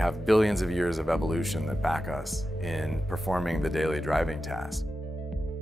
have billions of years of evolution that back us in performing the daily driving task.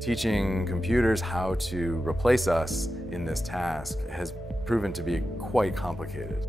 Teaching computers how to replace us in this task has proven to be quite complicated.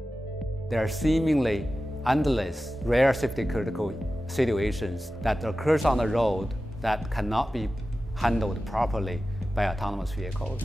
There are seemingly endless rare safety critical situations that occurs on the road that cannot be handled properly by autonomous vehicles.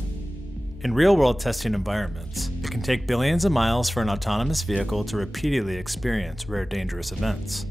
In real-world testing environments, it can take billions of miles for an autonomous vehicle to repeatedly experience rare dangerous events.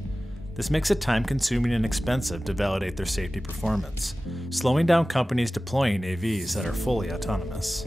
This makes it time-consuming and expensive to validate their safety performance, slowing down companies deploying AVs that are fully autonomous.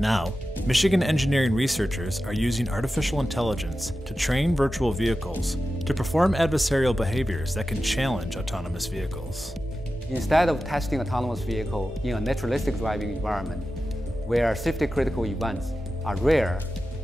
Now, Michigan engineering researchers are using artificial intelligence to train virtual vehicles to perform adversarial behaviors that can challenge autonomous vehicles. Instead of testing autonomous vehicle in a naturalistic driving environment, where safety critical events are rare,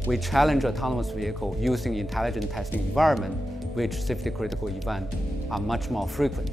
we challenge autonomous vehicle using intelligent testing environment, which safety critical events are much more frequent.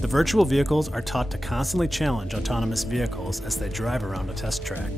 The virtual vehicles are taught to constantly challenge autonomous vehicles as they drive around a test track,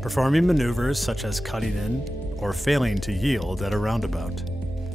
performing maneuvers such as cutting in or failing to yield at a roundabout.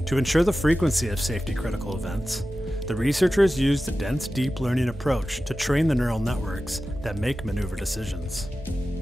To ensure the frequency of safety critical events, the researchers used a dense deep learning approach to train the neural networks that make maneuver decisions.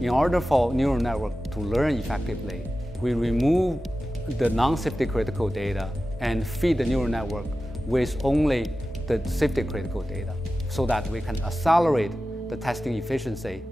In order for neural network to learn effectively, we remove the non-safety critical data and feed the neural network with only the safety critical data so that we can accelerate the testing efficiency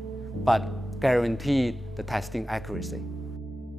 but guarantee the testing accuracy.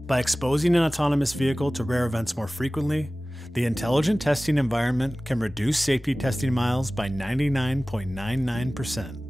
By exposing an autonomous vehicle to rare events more frequently, the intelligent testing environment can reduce safety testing miles by 99.99%.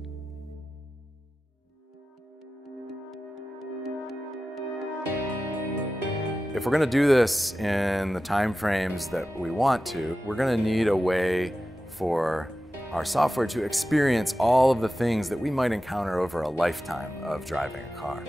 If we're going to do this in the time frames that we want to, we're going to need a way for our software to experience all of the things that we might encounter over a lifetime of driving a car.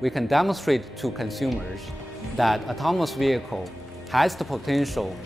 We can demonstrate to consumers that autonomous vehicle has the potential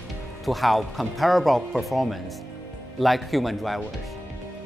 to have comparable performance like human drivers.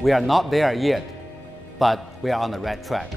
We are not there yet, but we are on the right track.